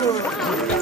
그